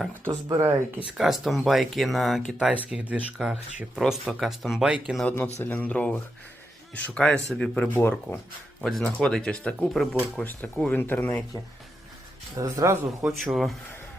Так, хто збирає якісь кастом байки на китайських двіжках, чи просто кастом байки на одноциліндрових і шукає собі приборку. От знаходить ось таку приборку, ось таку в інтернеті. Зразу хочу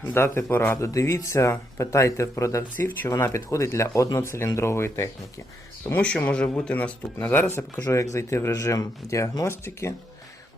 дати пораду. Дивіться, питайте в продавців, чи вона підходить для одноциліндрової техніки. Тому що може бути наступне. Зараз я покажу, як зайти в режим діагностики.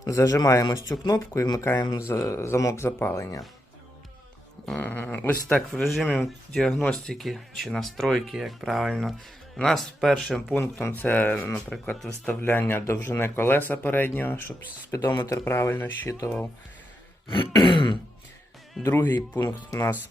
Зажимаємо цю кнопку і вмикаємо замок запалення. М, Ось так в режимі діагностики чи настройки, як правильно. У нас першим пунктом це, наприклад, виставляння довжини колеса переднього, щоб спідометр правильно щитував. Другий пункт у нас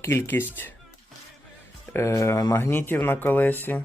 кількість е, магнітів на колесі.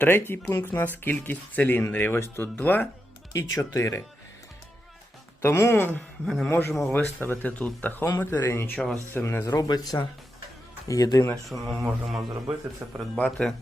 Третій пункт у нас кількість циліндрів. Ось тут 2 і 4. Тому ми не можемо виставити тут тахометр і нічого з цим не зробиться. Єдине, що ми можемо зробити, це придбати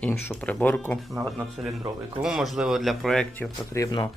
іншу приборку на одноциліндровий. Кому, можливо, для проєктів потрібна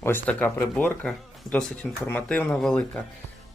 ось така приборка, досить інформативна, велика.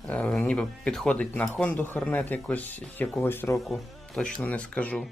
Е, ніби підходить на Honda Hornet якось, якогось року, точно не скажу.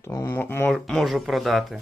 Тому можу продати.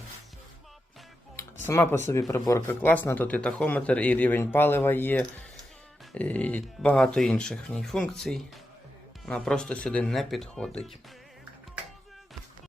Сама по собі приборка класна, тут і тахометр, і рівень палива є, і багато інших в ній функцій. Вона просто сюди не підходить.